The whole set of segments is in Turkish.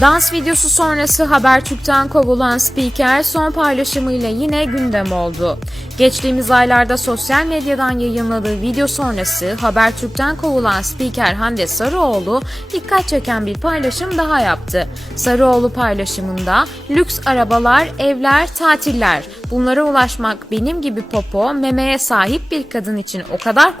Dans videosu sonrası Habertürk'ten kovulan spiker son paylaşımıyla yine gündem oldu. Geçtiğimiz aylarda sosyal medyadan yayınladığı video sonrası Habertürk'ten kovulan spiker Hande Sarıoğlu dikkat çeken bir paylaşım daha yaptı. Sarıoğlu paylaşımında lüks arabalar, evler, tatiller bunlara ulaşmak benim gibi popo, memeye sahip bir kadın için o kadar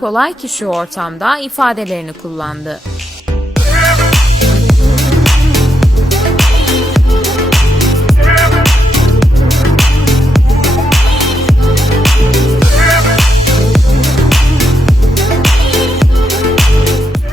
kolay ki şu ortamda ifadelerini kullandı.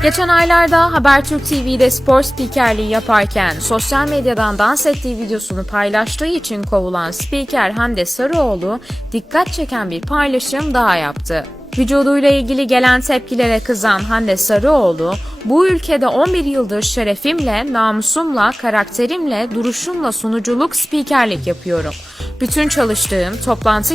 Geçen aylarda Habertürk TV'de spor spikerliği yaparken sosyal medyadan dans ettiği videosunu paylaştığı için kovulan spiker Hande Sarıoğlu dikkat çeken bir paylaşım daha yaptı. Vücuduyla ilgili gelen tepkilere kızan Hande Sarıoğlu, bu ülkede 11 yıldır şerefimle, namusumla, karakterimle, duruşumla sunuculuk, spikerlik yapıyorum. Bütün çalıştığım, toplantı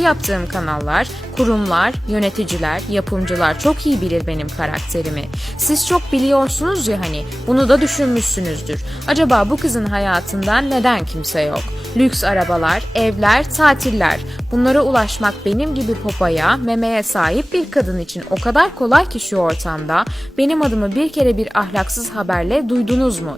yaptığım kanallar, kurumlar, yöneticiler, yapımcılar çok iyi bilir benim karakterimi. Siz çok biliyorsunuz ya hani, bunu da düşünmüşsünüzdür. Acaba bu kızın hayatından neden kimse yok? Lüks arabalar, evler, tatiller. Bunlara ulaşmak benim gibi popaya, memeye sahip bir kadın için o kadar kolay ki şu ortamda benim adımı bir kere bir ahlaksız haberle duydunuz mu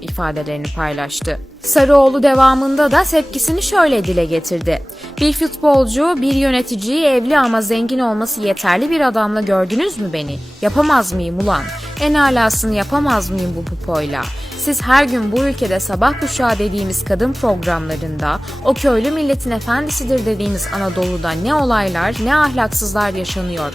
ifadelerini paylaştı. Sarıoğlu devamında da tepkisini şöyle dile getirdi. Bir futbolcu, bir yöneticiyi evli ama zengin olması yeterli bir adamla gördünüz mü beni? Yapamaz mıyım ulan? En alasını yapamaz mıyım bu pupoyla? Siz her gün bu ülkede sabah kuşağı dediğimiz kadın programlarında, o köylü milletin efendisidir dediğimiz Anadolu'da ne olaylar, ne ahlaksızlar yaşanıyor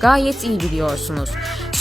gayet iyi biliyorsunuz.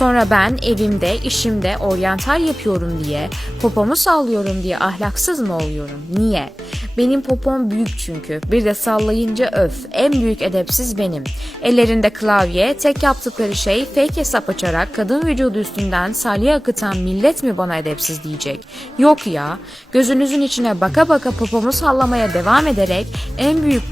Sonra ben evimde, işimde oryantal yapıyorum diye, popomu sallıyorum diye ahlaksız mı oluyorum? Niye? Benim popom büyük çünkü. Bir de sallayınca öf. En büyük edepsiz benim. Ellerinde klavye, tek yaptıkları şey fake hesap açarak kadın vücudu üstünden salya akıtan millet mi bana edepsiz diyecek? Yok ya. Gözünüzün içine baka baka popomu sallamaya devam ederek en büyük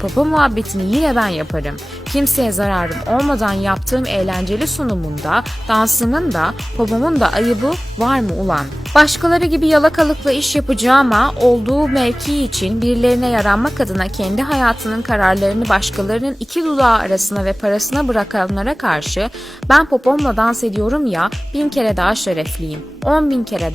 popo muhabbetini yine ben yaparım. Kimseye zararım olmadan yaptığım eğlenceli sunumunda, dansımın da, popomun da ayıbı var mı ulan? Başkaları gibi yalakalıkla iş yapacağıma olduğu mevki için birilerine yaranmak adına kendi hayatının kararlarını başkalarının iki dudağı arasına ve parasına bırakanlara karşı ben popomla dans ediyorum ya bin kere daha şerefliyim. On bin kere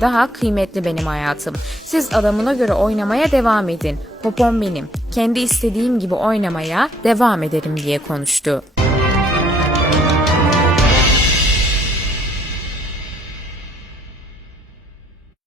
daha kıymetli benim hayatım. Siz adamına göre oynamaya devam edin. Popom benim. Kendi istediğim gibi oynamaya devam ederim diye konuştu.